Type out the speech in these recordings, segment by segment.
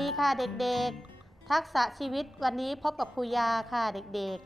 ดีค่ะเด็กๆ ทักษะชีวิตวันนี้พบกับครูยาค่ะเด็ก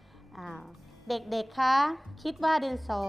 ๆ เด็กๆ คะคิดว่าดินสอ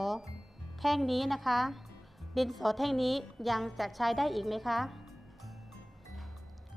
แท่งนี้นะคะ ดินสอแท่งนี้ยังจะใช้ได้อีกไหมคะ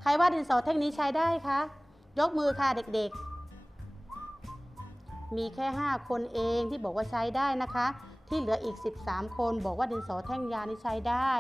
ใครว่าดินสอแท่งนี้ใช้ได้คะยกมือค่ะเด็กๆ มีแค่ 5 คนเองที่บอกว่าใช้ได้นะคะ ที่เหลืออีก 13 คนบอกว่าดินสอแท่งยานี้ใช้ได้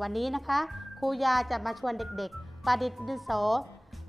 วันนี้นะคะครูยาจะมาชวนเด็กๆ ประดิษฐ์ดินสอ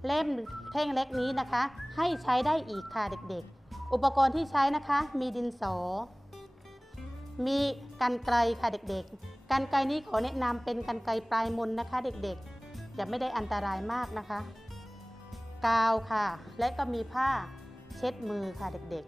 เล่มแท่งเล็กนี้นะคะ ให้ใช้ได้อีกค่ะเด็กๆ อุปกรณ์ที่ใช้นะคะ มีดินสอ มีกันไกลค่ะเด็กๆ กันไกลนี้ขอแนะนำเป็นกันไกลปลายมนนะคะ เด็กๆ จะไม่ได้อันตรายมากนะคะ กาวค่ะ และก็มีผ้าเช็ดมือค่ะเด็ก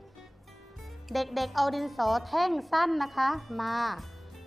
ๆเด็กๆ เอาดินสอแท่งสั้นนะคะมา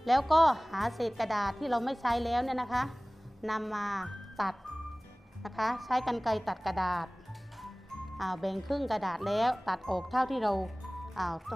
แล้วก็หาเศษกระดาษที่เราไม่ใช้แล้วเนี่ยนะคะนำมาตัด นะคะ ใช้กันไกรตัดกระดาษอ่าแบ่งครึ่งกระดาษแล้วตัดออกเท่าที่เราอ่าต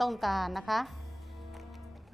ต้องการนะคะ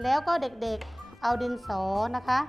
แล้วก็เด็กๆเอาดินสอนะคะ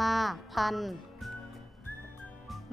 มาพัน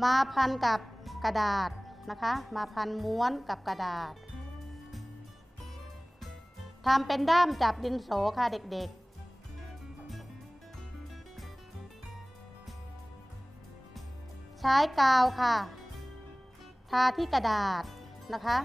มาพันกับกระดาษนะคะ มาพันม้วนกับกระดาษทำเป็นด้ามจับดินสอค่ะเด็กๆ ช้กาวค่ะ ทาที่กระดาษนะคะ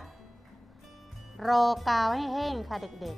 รอกาวให้แห้งค่ะเด็ก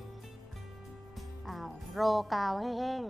ๆอ้าวรอกาวให้แห้ง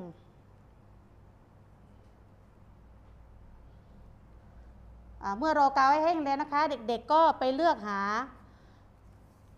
เมื่อรอกาวให้แห้งแล้วนะคะ เด็กๆก็ไปเลือกหา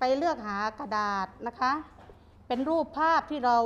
ไปเลือกหากระดาษนะคะ เป็นรูปภาพที่เรา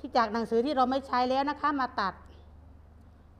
ที่จากหนังสือที่เราไม่ใช้แล้วนะคะมาตัด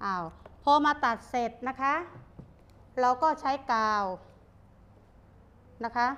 อ้าว พอมาตัดเสร็จนะคะ เราก็ใช้กาวนะคะ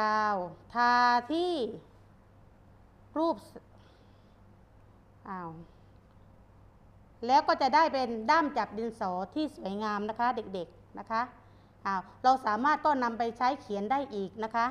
กาวทาที่รูปอ้าวแล้วก็จะได้เป็นด้ามจับดินสอที่สวยงามนะคะเด็กๆนะคะอ้าวเราสามารถก็นำไปใช้เขียนได้อีกนะคะ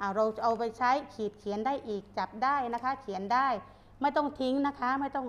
อ้าวเราเอาไปใช้ขีดเขียนได้อีกจับได้นะคะ เขียนได้ไม่ต้องทิ้งนะคะไม่ต้อง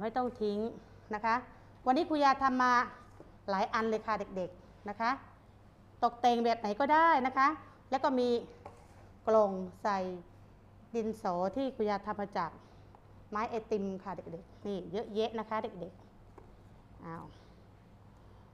ไม่ต้องทิ้งนะคะ วันนี้ครูยาทำมาหลายอันเลยค่ะเด็กๆนะคะ ตกแต่งแบบไหนก็ได้นะคะ แล้วก็มีกล่องใส่ดินสอที่ครูยาทำมาจากไม้ไอติมค่ะเด็กๆ นี่เยอะแยะนะคะเด็กๆอ้าว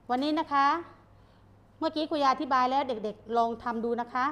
วันนี้นะคะ เมื่อกี้ครูยาอธิบายแล้วเด็กๆ ลองทำดูนะคะ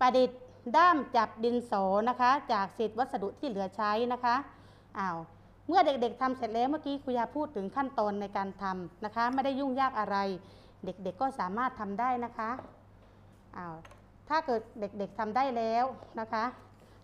ประดิษฐ์ด้ามจับดินสอนะคะ จากเศษวัสดุที่เหลือใช้นะคะอ้าว เมื่อเด็กๆทำเสร็จแล้วเมื่อกี้ครูยาพูดถึงขั้นตอนในการทำนะคะ ไม่ได้ยุ่งยากอะไร เด็กๆก็สามารถทำได้นะคะอ้าวถ้าเกิดเด็กๆทำได้แล้วนะคะ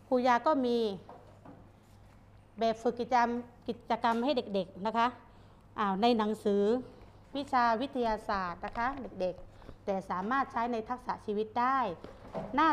ครูยาก็มีแบบฝึกกิจกรรมกิจกรรมให้เด็กๆนะคะอ้าวในหนังสือวิชาวิทยาศาสตร์นะคะเด็กๆ แต่สามารถใช้ในทักษะชีวิตได้หน้า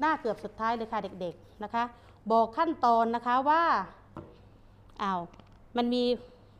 หน้าเกือบสุดท้ายเลยค่ะเด็กๆนะคะ บอกขั้นตอนนะคะว่า อ้าวมันมี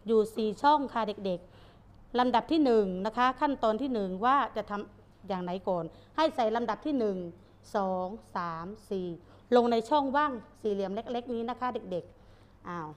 อยู่ 4 ช่องค่ะเด็กๆลำดับที่1นะคะขั้นตอนที่ 1 ว่าจะทำอย่างไหนก่อน ให้ใส่ลำดับที่ 1 2 3 4 ลงในช่องว่างสี่เหลี่ยมเล็ก ๆ นี้นะคะ เด็กๆอ้าว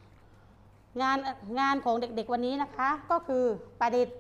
งานงานของเด็กๆวันนี้นะคะก็คือประดิษฐ์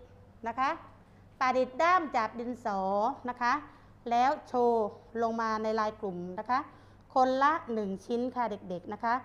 นะคะประดิษฐ์ด้ามจับดินสอนะคะ แล้วโชว์ลงมาในลายกลุ่มนะคะ คนละ 1 ชิ้นค่ะเด็กๆนะคะ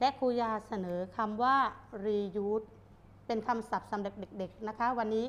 และครูยาเสนอคำว่า reuse เป็นคำศัพท์สำหรับเด็กๆนะคะ วันนี้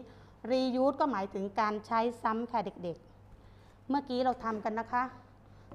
reuse ก็หมายถึงการใช้ซ้ำค่ะเด็กๆ เมื่อกี้เราทำกันนะคะ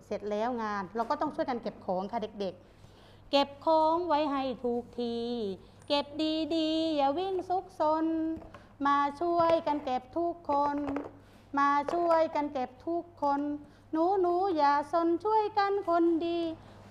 เสร็จแล้วงานเราก็ต้องช่วยกันเก็บของค่ะเด็กๆ เก็บของไว้ให้ถูกที เก็บดีๆ อย่าวิ่งซุกซน มาช่วยกันเก็บทุกคน มาช่วยกันเก็บทุกคน หนูหนูอย่าสนช่วยกันคนดี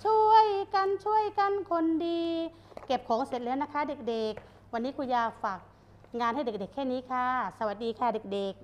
ช่วยกันช่วยกันคนดี เก็บของเสร็จแล้วนะคะ เด็กๆ วันนี้ครูยาฝากงานให้เด็กๆ แค่นี้ค่ะ สวัสดีค่ะเด็กๆ